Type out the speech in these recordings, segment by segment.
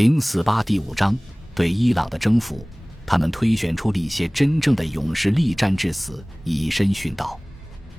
零四八第五章对伊朗的征服，他们推选出了一些真正的勇士，力战至死，以身殉道，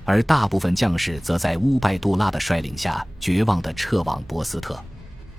而大部分将士则在乌拜杜拉的率领下绝望地撤往博斯特，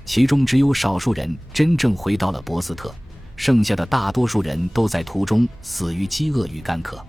其中只有少数人真正回到了博斯特，剩下的大多数人都在途中死于饥饿与干渴。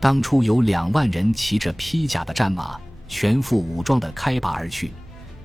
当初有两万人骑着披甲的战马，全副武装地开拔而去，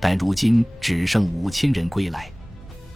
但如今只剩五千人归来。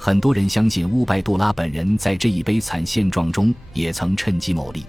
很多人相信乌拜杜拉本人在这一悲惨现状中也曾趁机牟利。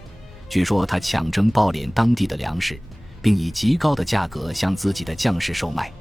据说他抢征暴敛当地的粮食，并以极高的价格向自己的将士售卖。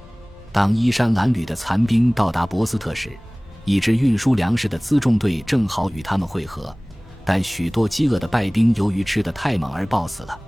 当衣衫褴褛的残兵到达博斯特时，一支运输粮食的辎重队正好与他们会合，但许多饥饿的败兵由于吃得太猛而暴死了。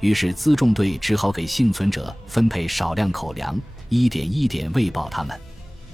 于是辎重队只好给幸存者分配少量口粮，一点一点喂饱他们。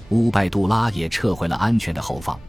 乌拜杜拉也撤回了安全的后方，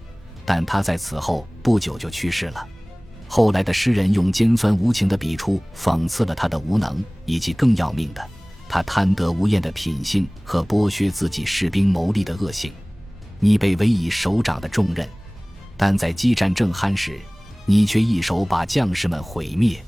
但他在此后不久就去世了。后来的诗人用尖酸无情的笔触讽刺了他的无能，以及更要命的，他贪得无厌的品性和剥削自己士兵谋利的恶行。你被委以首长的重任，但在激战正酣时，你却一手把将士们毁灭。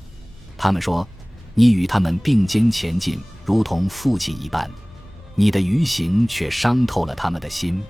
他们说，你与他们并肩前进，如同父亲一般。你的愚行却伤透了他们的心。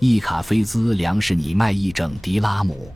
伊卡菲兹粮食你卖一整迪拉姆。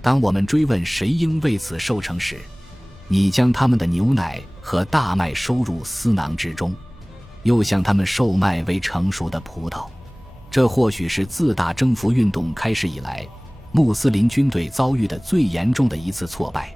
当我们追问谁应为此受惩时，你将他们的牛奶和大麦收入私囊之中，又向他们售卖未成熟的葡萄。这或许是自大征服运动开始以来，穆斯林军队遭遇的最严重的一次挫败。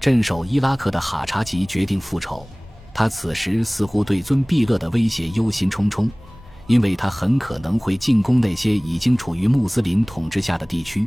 镇守伊拉克的哈查吉决定复仇。他此时似乎对尊毕勒的威胁忧心忡忡，因为他很可能会进攻那些已经处于穆斯林统治下的地区。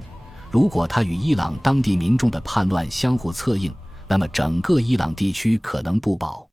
如果他与伊朗当地民众的叛乱相互策应，那么整个伊朗地区可能不保。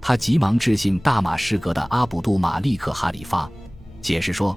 他急忙致信大马士革的阿卜杜马利克哈里发，解释说：“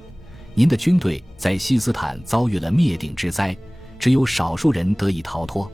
您的军队在西斯坦遭遇了灭顶之灾，只有少数人得以逃脱。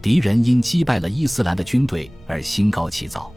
敌人因击败了伊斯兰的军队而心高气躁。”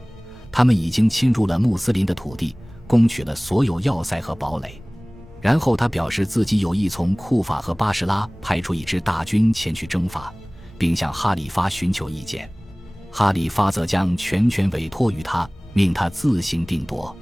他们已经侵入了穆斯林的土地，攻取了所有要塞和堡垒。然后他表示自己有意从库法和巴士拉派出一支大军前去征伐，并向哈里发寻求意见。哈里发则将全权委托于他，命他自行定夺。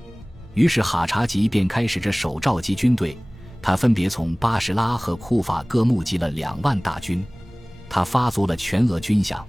于是哈查吉便开始着手召集军队。他分别从巴士拉和库法各募集了两万大军。他发足了全额军饷，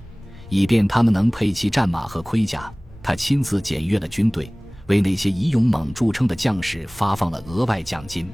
以便他们能配齐战马和盔甲。他亲自检阅了军队，为那些以勇猛著称的将士发放了额外奖金。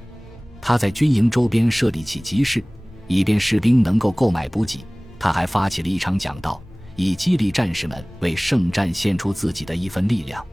他在军营周边设立起集市，以便士兵能够购买补给。他还发起了一场讲道，以激励战士们为圣战献出自己的一份力量。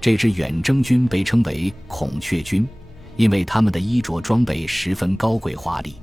这支远征军被称为“孔雀军”，因为他们的衣着装备十分高贵华丽。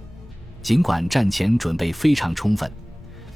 尽管战前准备非常充分。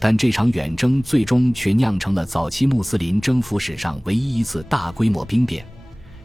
但这场远征最终却酿成了早期穆斯林征服史上唯一一次大规模兵变，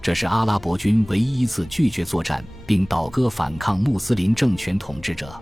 这是阿拉伯军唯一一次拒绝作战并倒戈反抗穆斯林政权统治者。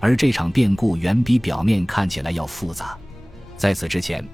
而这场变故远比表面看起来要复杂。在此之前，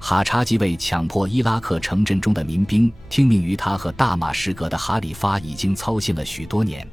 哈查吉为强迫伊拉克城镇中的民兵听命于他和大马士革的哈里发已经操心了许多年，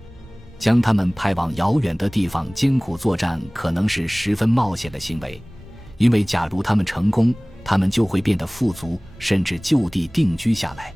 将他们派往遥远的地方艰苦作战可能是十分冒险的行为。因为假如他们成功，他们就会变得富足，甚至就地定居下来；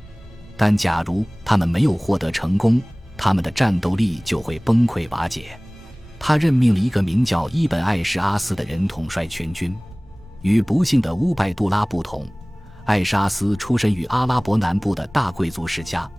但假如他们没有获得成功，他们的战斗力就会崩溃瓦解。他任命了一个名叫伊本·艾什阿斯的人统帅全军。与不幸的乌拜杜拉不同，艾什阿斯出身于阿拉伯南部的大贵族世家，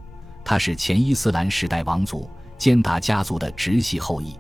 他是前伊斯兰时代王族坚达家族的直系后裔。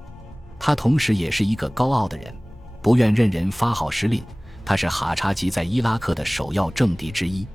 他同时也是一个高傲的人。不愿任人发号施令，他是哈查吉在伊拉克的首要政敌之一。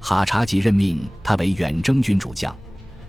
哈查吉任命他为远征军主将，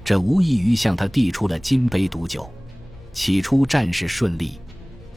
这无异于向他递出了金杯毒酒。起初战事顺利，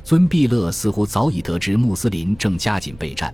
尊毕勒似乎早已得知穆斯林正加紧备战，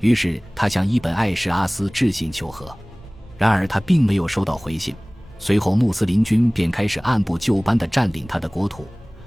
于是他向伊本艾什阿斯致信求和。然而他并没有收到回信。随后穆斯林军便开始按部就班地占领他的国土，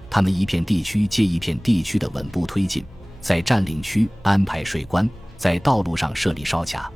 他们一片地区接一片地区的稳步推进。在占领区安排水关，在道路上设立哨卡，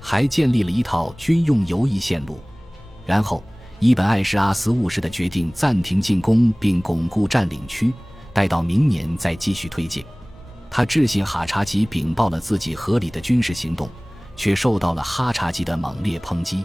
还建立了一套军用游弋线路。然后，伊本艾什阿斯务实的决定暂停进攻并巩固占领区，待到明年再继续推进。他致信哈察吉禀报了自己合理的军事行动，却受到了哈察吉的猛烈抨击。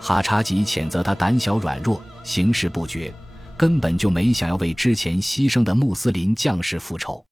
哈察吉谴责他胆小软弱，行事不决，根本就没想要为之前牺牲的穆斯林将士复仇，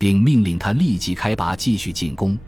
并命令他立即开拔，继续进攻。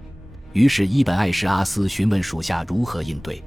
于是伊本艾什阿斯询问属下如何应对，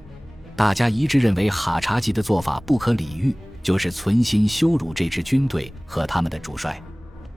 大家一致认为哈察吉的做法不可理喻，就是存心羞辱这支军队和他们的主帅。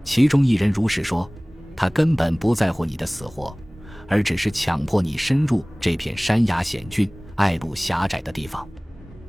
其中一人如是说。他根本不在乎你的死活，而只是强迫你深入这片山崖险峻、隘路狭窄的地方。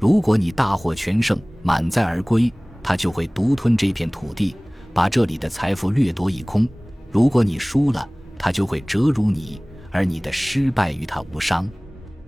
如果你大获全胜、满载而归，他就会独吞这片土地，把这里的财富掠夺一空；如果你输了，他就会折辱你，而你的失败与他无伤。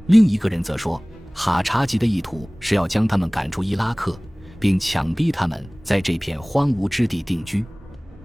另一个人则说，哈查吉的意图是要将他们赶出伊拉克，并强逼他们在这片荒芜之地定居。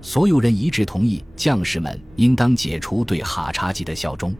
所有人一致同意，将士们应当解除对哈查吉的效忠。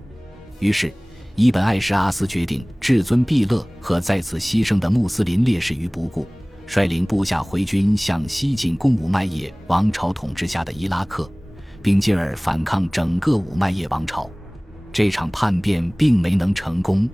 于是，伊本艾什阿斯决定至尊毕勒和在此牺牲的穆斯林烈士于不顾，率领部下回军向西进攻五麦叶王朝统治下的伊拉克，并进而反抗整个五麦叶王朝。这场叛变并没能成功，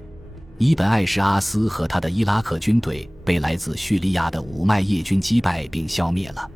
伊本艾什阿斯和他的伊拉克军队被来自叙利亚的五麦叶军击败并消灭了。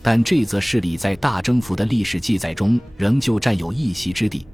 但这则事例在大征服的历史记载中仍旧占有一席之地，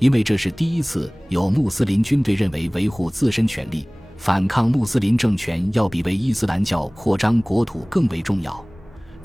因为这是第一次有穆斯林军队认为维护自身权利、反抗穆斯林政权要比为伊斯兰教扩张国土更为重要。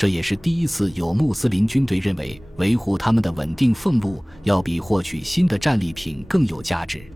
这也是第一次有穆斯林军队认为维护他们的稳定俸禄要比获取新的战利品更有价值。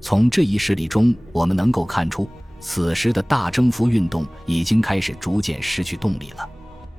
从这一事例中，我们能够看出，此时的大征服运动已经开始逐渐失去动力了。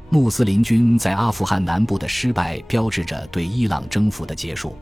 穆斯林军在阿富汗南部的失败，标志着对伊朗征服的结束。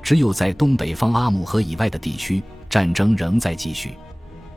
只有在东北方阿姆河以外的地区，战争仍在继续。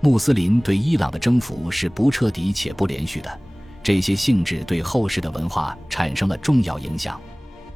穆斯林对伊朗的征服是不彻底且不连续的，这些性质对后世的文化产生了重要影响。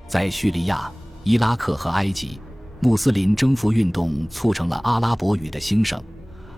在叙利亚、伊拉克和埃及，穆斯林征服运动促成了阿拉伯语的兴盛。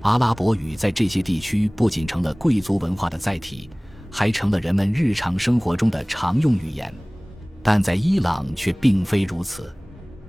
阿拉伯语在这些地区不仅成了贵族文化的载体。还成了人们日常生活中的常用语言，但在伊朗却并非如此。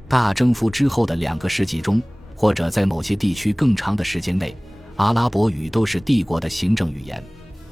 大征服之后的两个世纪中，或者在某些地区更长的时间内，阿拉伯语都是帝国的行政语言，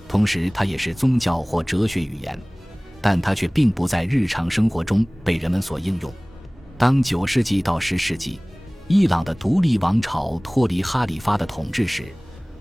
同时它也是宗教或哲学语言，但它却并不在日常生活中被人们所应用。当九世纪到十世纪，伊朗的独立王朝脱离哈里发的统治时，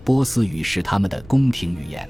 波斯语是他们的宫廷语言。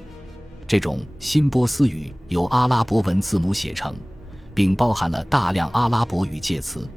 这种新波斯语由阿拉伯文字母写成，并包含了大量阿拉伯语介词，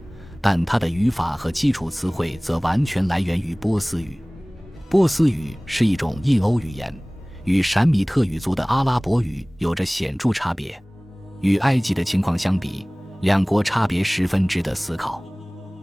但它的语法和基础词汇则完全来源于波斯语。波斯语是一种印欧语言，与闪米特语族的阿拉伯语有着显著差别。与埃及的情况相比，两国差别十分值得思考。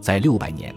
在六百年，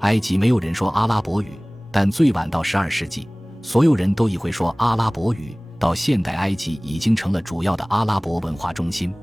埃及没有人说阿拉伯语，但最晚到十二世纪，所有人都已会说阿拉伯语。到现代埃及已经成了主要的阿拉伯文化中心。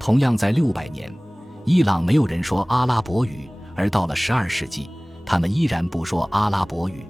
同样在六百年，伊朗没有人说阿拉伯语，而到了十二世纪，他们依然不说阿拉伯语。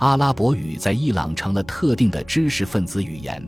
阿拉伯语在伊朗成了特定的知识分子语言，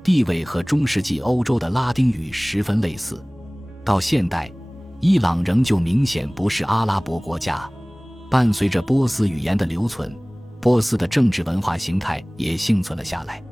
地位和中世纪欧洲的拉丁语十分类似。到现代，伊朗仍旧明显不是阿拉伯国家。伴随着波斯语言的留存，波斯的政治文化形态也幸存了下来。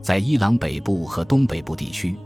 在伊朗北部和东北部地区，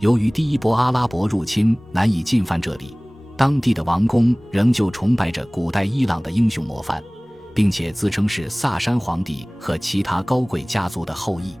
由于第一波阿拉伯入侵难以进犯这里，当地的王公仍旧崇拜着古代伊朗的英雄模范，并且自称是萨珊皇帝和其他高贵家族的后裔。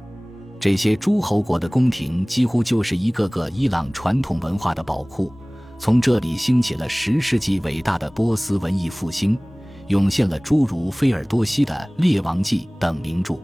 这些诸侯国的宫廷几乎就是一个个伊朗传统文化的宝库，从这里兴起了十世纪伟大的波斯文艺复兴，涌现了诸如菲尔多西的《列王纪》等名著。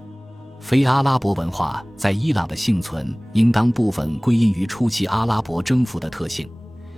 非阿拉伯文化在伊朗的幸存，应当部分归因于初期阿拉伯征服的特性，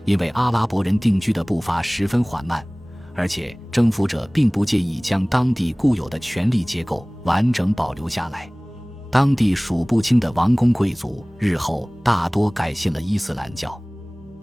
因为阿拉伯人定居的步伐十分缓慢，而且征服者并不介意将当地固有的权力结构完整保留下来。当地数不清的王公贵族日后大多改信了伊斯兰教，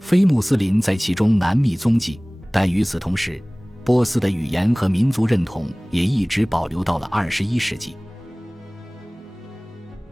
非穆斯林在其中难觅踪迹。但与此同时，波斯的语言和民族认同也一直保留到了二十一世纪。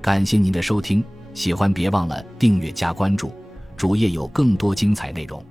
感谢您的收听，喜欢别忘了订阅加关注，主页有更多精彩内容。